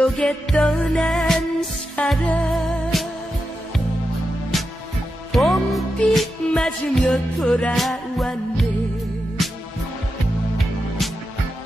속에 떠난 사람. 봄빛 맞으며 돌아왔네.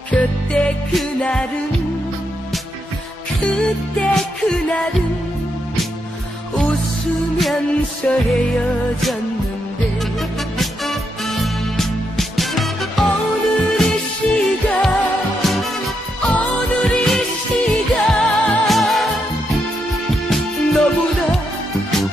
그때 그날은 그때 그날은 웃으면서 헤어졌네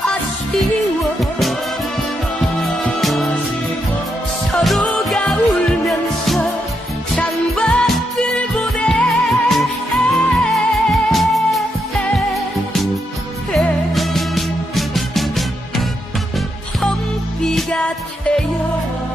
아쉬워. 서로가 울면서 장박들 보내 험비가 되어